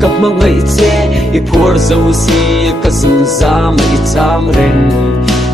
cặp lo ti che kam mangai che si ka zu za mây i ren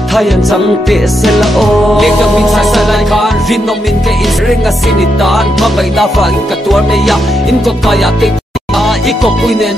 thayan chang te se la o le ka min sa sa lại khan rin no min ke in ring a sinitan ma bai na fa in ka tuar me ya in ko ka ya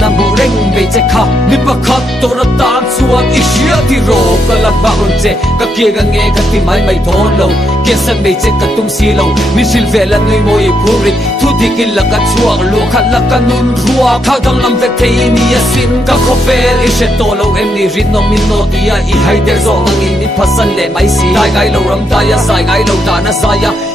na bu reng be che kha ni pa kha to ra tan chuan i shia ti ro ka la ba hun che ka ke ga nge ka ti mai mai thon lo ke san be che ka tum si lo mi sil ve la noi mo i moi phuri thu di ki la ka chuak lo kha la ka nun rua kha dang lam ve te ni a sin ka kho fe i she to lo em ni rin no min no ti ya i hai der zo ang in ni pasan le mai si dai gai lo ram da ya sai gai lo da na sa ya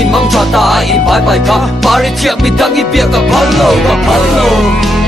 in mang cha ta in bai bai ka pari thia mi dang i bia ka phal lo ka phal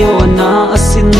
lo na asin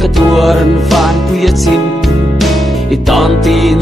katuaran van puya chin. Itan tin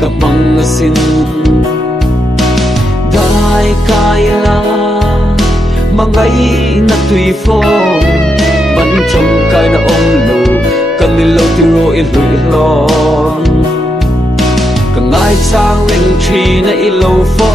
kapang asin dai kaila mangai na tui fo ban trong kai na ong lo kan ni lo ti ro i lui lo ka ngai chang ring tri na i lo fo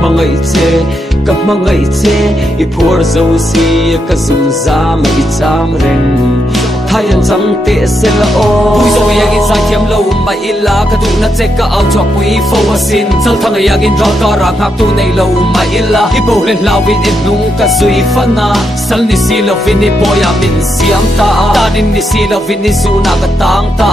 ka mangai che ka mangai che i phur zo si ka zum za ma i cham reng thayan sang te se la o. Pui zo ya gin sai thiam lo ma illa ka tu na che ka au chok pui fo wasin chal thang ya gin ra ka ra ngak tu nei lo ma illa i bo le law in in nung ka zui fana sal ni si lo vin ni boya min siam ta ta din ni si lo vin ni su na ka tang ta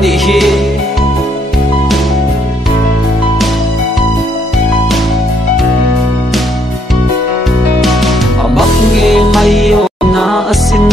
ni hi. Asin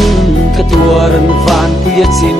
katuaran van puyatin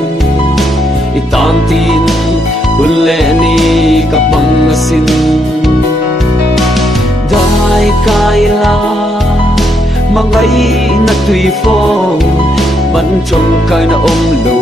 itantin itan tin kapang asin. Dai kaila mangai na tui phong ban trong kai na om lo,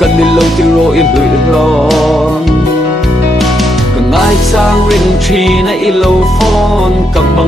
kan ni lo ti ro i lui lon kan ngai sang ring tree na i lo phone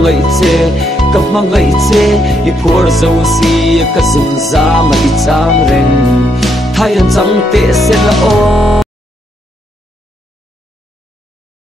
kam mangai che ka mangai che i phur zo si ka zum za ma i cham reng thayan chang te se la o